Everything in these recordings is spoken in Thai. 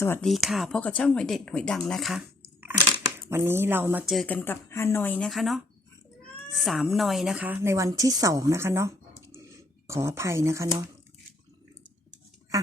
สวัสดีค่ะพบกับช่องหวยเด็ดหวยดังนะคะะวันนี้เรามาเจอกันกับฮานอยนะคะเนาะสามนอยนะคะ ในวันที่สองนะคะเนาะขออภัยนะคะเนาะอะ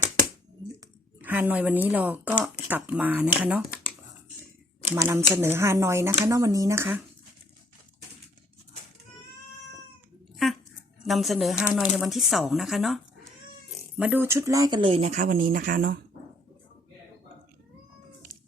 ฮานอยวันนี้เราก็กลับมานะคะเนาะมานำเสนอฮานอยนะคะเนาะวันนี้นะคะอะนำเสนอฮานอยในวันที่สองนะคะเนาะมาดูชุดแรกกันเลยนะคะ วันนี้นะคะเนาะ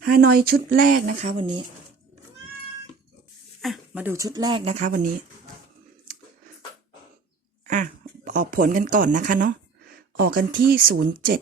ฮานอยชุดแรกนะคะ วันนี้อะมาดูชุดแรกนะคะ วันนี้อะออกผลกันก่อนนะคะเนาะออกกันที่ศูนย์เจ็ด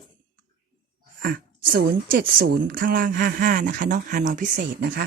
อะศูนย์เจ็ดศูนย์ข้างล่างห้าห้านะคะเนาะฮานอยพิเศษนะคะ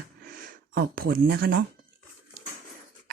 ออกผลนะคะเนาะ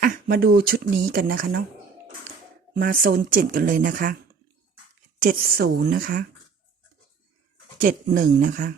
อะมาดูชุดนี้กันนะคะเนาะมาโซนเจ็ดกันเลยนะคะเจ็ดศูนย์นะคะเจ็ดหนึ่งนะคะ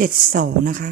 เจ็ดสองนะคะ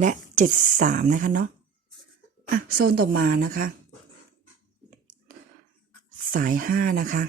และเจ็ดสามนะคะเนาะอะโซนต่อมานะคะ สายห้านะคะ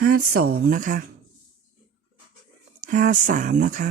ห้าสองนะคะห้าสามนะคะ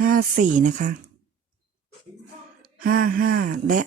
ห้าสี่นะคะห้าห้าและ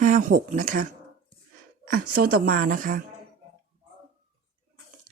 ห้าหกนะคะ อะ โซนต่อมานะคะ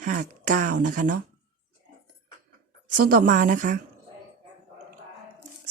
ห้าเก้านะคะเนาะโซนต่อมานะคะ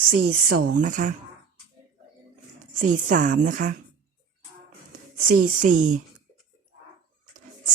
สี่สองนะคะสี่สามนะคะสี่สี่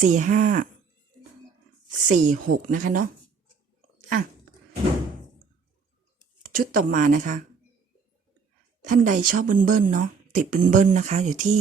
สี่ห้าสี่หกนะคะเนาะอะชุดต่อมานะคะ ท่านใดชอบเบิ้ลเบิ้ลเนาะติดเบิ้ลเบิ้ลนะคะ อยู่ที่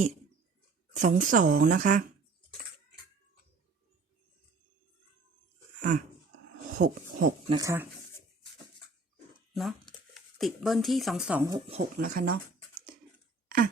สองสองนะคะ อะหกหกนะคะ เนาะติดเบิ้ลที่สองสองหกหกนะคะเนาะอะ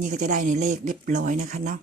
นี่ก็จะได้ในเลขเรียบร้อยนะคะเนาะ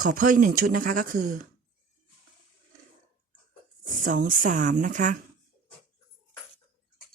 ขอเพิ่มอีกหนึ่งชุดนะคะก็คือสองสามนะคะ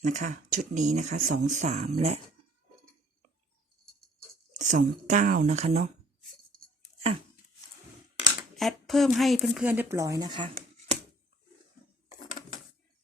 นะคะ ชุดนี้นะคะสองสามและสองเก้านะคะเนาะ เพิ่มให้เพื่อนๆเรียบร้อยนะคะ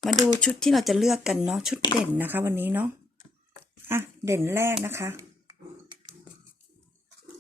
มาดูชุดที่เราจะเลือกกันเนาะชุดเด่นนะคะ วันนี้เนาะอะเด่นแรกนะคะ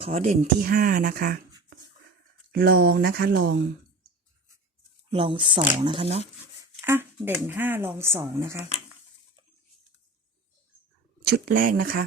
ขอเด่นที่ห้านะคะ ลองนะคะลอง ลองสองนะคะเนาะอะเด่นห้าลองสองนะคะ ชุดแรกนะคะ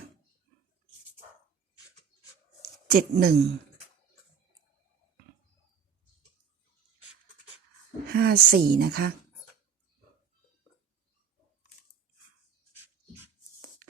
เจ็ดหนึ่ง ห้าสี่นะคะ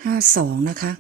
ห้าสองนะคะ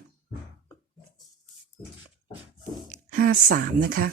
ห้าสามนะคะ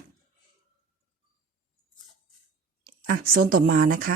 อะ โซนต่อมานะคะ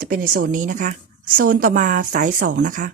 จะเป็นในโซนนี้นะคะ โซนต่อมาสายสองนะคะ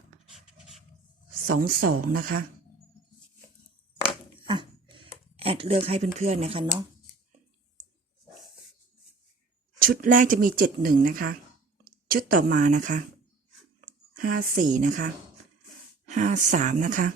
สองสองนะคะอะแอดเลือกให้เพื่อนๆนะคะเนาะชุดแรกจะมีเจ็ดหนึ่งนะคะ ชุดต่อมานะคะห้าสี่นะคะห้าสามนะคะ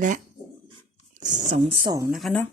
และสองสองนะคะเนาะ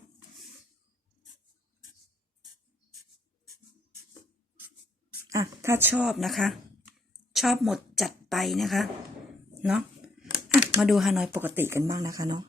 อะถ้าชอบนะคะ ชอบหมดจัดไปนะคะเนาะอะมาดูฮานอยปกติกันบ้างนะคะเนาะ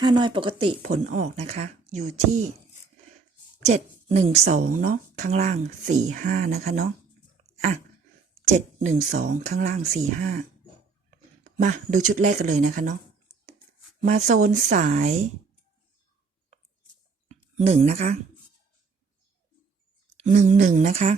ฮานอยปกติผลออกนะคะ อยู่ที่เจ็ดหนึ่งสองเนาะข้างล่างสี่ห้านะคะเนาะอะเจ็ดหนึ่งสองข้างล่างสี่ห้ามาดูชุดแรกกันเลยนะคะเนาะมาโซนสายหนึ่งนะคะหนึ่งหนึ่งนะคะ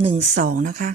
หนึ่งสองนะคะ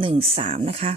หนึ่งสามนะคะ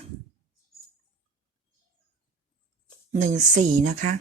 หนึ่งสี่นะคะ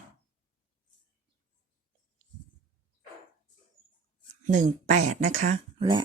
หนึ่งแปดนะคะ และ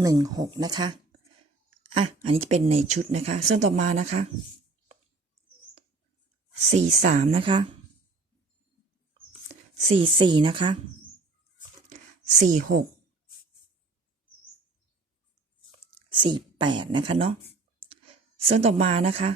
หนึ่งหกนะคะ อะ อันนี้เป็นในชุดนะคะ ส่วนต่อมานะคะสี่สามนะคะ สี่สี่นะคะสี่หกสี่แปดนะคะเนาะส่วนต่อมานะคะ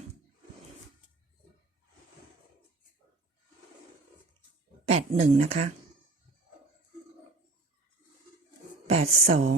แปดหนึ่งนะคะแปดสอง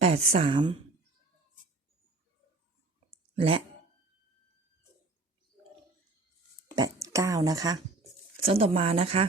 แปดสามและแปดเก้านะคะ ส่วนต่อมานะคะ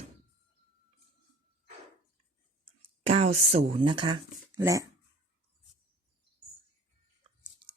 เก้าศูนย์นะคะ และ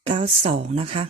เก้าสองนะคะ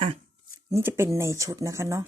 อะนี่จะเป็นในชุดนะคะเนาะ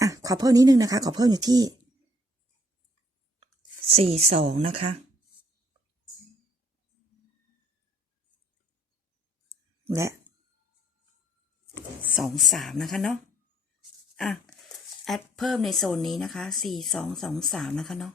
อะขอเพิ่มนิดนึงนะคะ ขอเพิ่มอยู่ที่สี่สองนะคะ และสองสามนะคะเนาะอะแอดเพิ่มในโซนนี้นะคะสี่สองสองสามนะคะเนาะ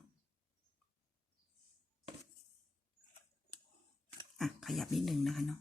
อะขยับนิดนึงนะคะเนาะ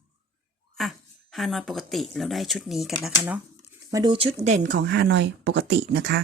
อะฮานอยปกติเราได้ชุดนี้กันนะคะเนาะมาดูชุดเด่นของฮานอยปกตินะคะ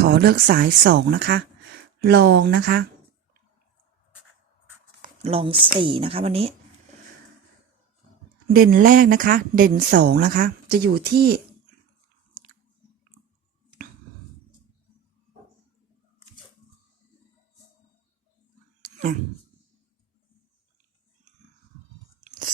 ขอเลือกสายสองนะคะ ลองนะคะ ลองสี่นะคะวันนี้ เด่นแรกนะคะ เด่นสองนะคะ จะอยู่ที่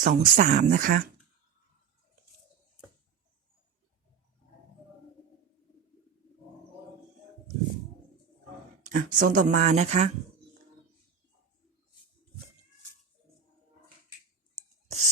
สองสามนะคะ อะโซนต่อมานะคะ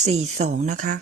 สี่สองนะคะ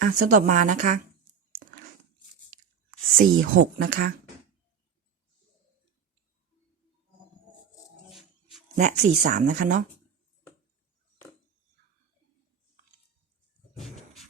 อะโซนต่อมานะคะสี่หกนะคะ และสี่สามนะคะเนาะ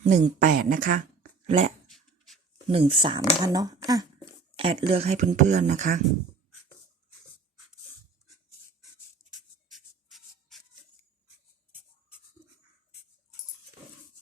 หนึ่งแปดนะคะ และหนึ่งสามนะคะเนาะอะ แอดเลือกให้เพื่อนๆนะคะ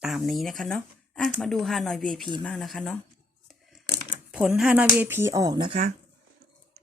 ตามนี้นะคะเนาะอะมาดูฮานอย VIP มากนะคะเนาะผลฮานอย VIP ออกนะคะ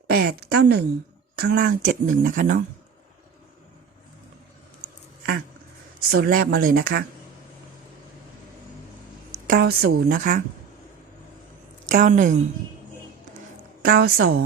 แปดเก้าหนึ่งข้างล่างเจ็ดหนึ่งนะคะเนาะอะโซนแรกมาเลยนะคะเก้าศูนย์นะคะเก้าหนึ่งเก้าสอง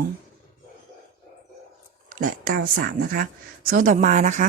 และเก้าสามนะคะโซนต่อมานะคะ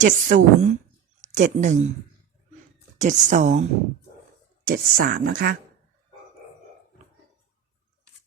เจ็ดศูนย์เจ็ดหนึ่ง เจ็ดสองเจ็ดสามนะคะ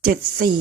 เจ็ดสี่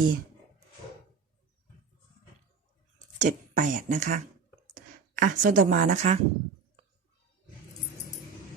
เจ็ดแปดนะคะอะโซนต่อมานะคะ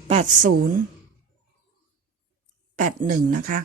แปดศูนย์แปดหนึ่งนะคะ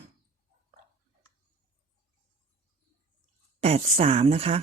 แปดสามนะคะ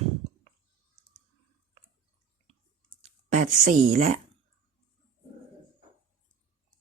แปดสี่และ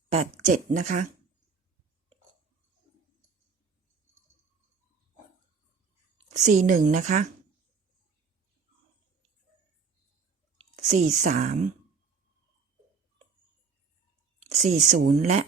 แปดเจ็ดนะคะ สี่หนึ่งนะคะ สี่สาม สี่ศูนย์และ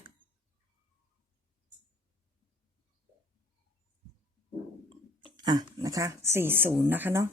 อะนะคะสี่ศูนย์นะคะเนาะ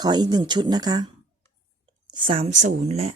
ขออีกหนึ่งชุดนะคะ สามศูนย์และ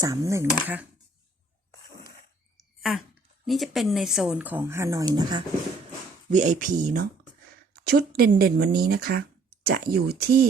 สามหนึ่งนะคะ อะ นี่จะเป็นในโซนของฮานอยนะคะ VIP เนาะ ชุดเด่นๆวันนี้นะคะ จะอยู่ที่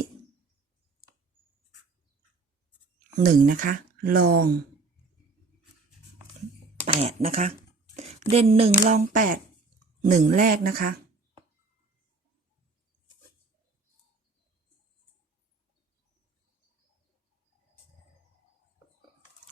หนึ่งนะคะ ลองแปดนะคะ เด่นหนึ่งลองแปดหนึ่งแรกนะคะ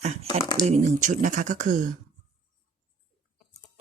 อะแอดเลยอีกหนึ่งชุดนะคะก็คือ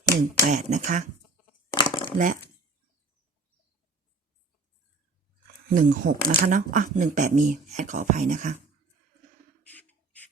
หนึ่งแปดนะคะ และหนึ่งหกนะคะเนาะ อะหนึ่งแปดมี แอดขออภัยนะคะ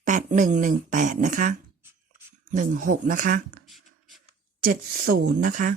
แปดหนึ่งหนึ่งแปดนะคะหนึ่งหกนะคะเจ็ดศูนย์นะคะ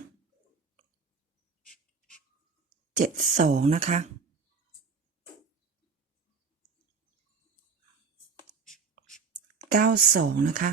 เจ็ดสองนะคะ เก้าสองนะคะ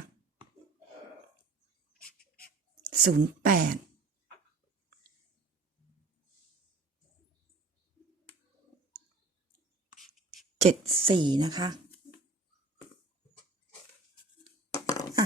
ศูนย์แปดเจ็ดสี่นะคะ อะ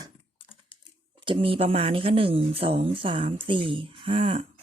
จะมีประมาณนี้ค่ะหนึ่งสองสามสี่ห้า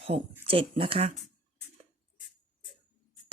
หกเจ็ดนะคะ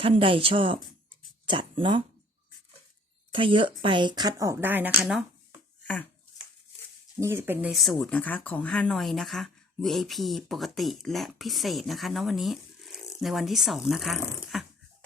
ท่านใดชอบจัดเนาะถ้าเยอะไปคัดออกได้นะคะเนาะอะ นี่จะเป็นในสูตรนะคะของฮานอยนะคะ VIP ปกติและพิเศษนะคะเนาะวันนี้ในวันที่สองนะคะอะ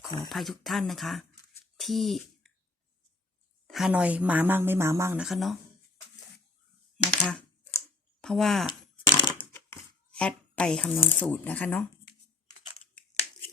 ขออภัยทุกท่านนะคะ ที่ฮานอยหมามั่งไม่หมามั่งนะคะเนาะนะคะ เพราะว่า แอดไปคำนวณสูตรนะคะเนาะ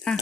อะ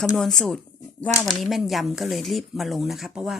คำนวณสูตรว่าวันนี้แม่นยำก็เลยรีบมาลงนะคะ เพราะว่า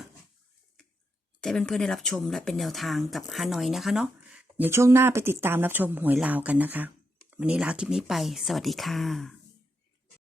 จะเป็นเพื่อนได้รับชมและเป็นแนวทางกับฮานอยนะคะเนาะ เดี๋ยวช่วงหน้าไปติดตามรับชมหวยลาวกันนะคะ วันนี้ลาคลิปนี้ไป สวัสดีค่ะ